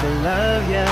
to love ya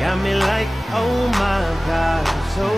Got me like, oh my god, I'm so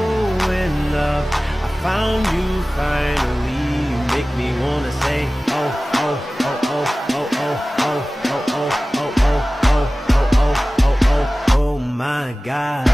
in love I found you finally, you make me wanna say Oh, oh, oh, oh, oh, oh, oh, oh, oh, oh, oh, oh, oh, oh, oh, oh, oh, oh my god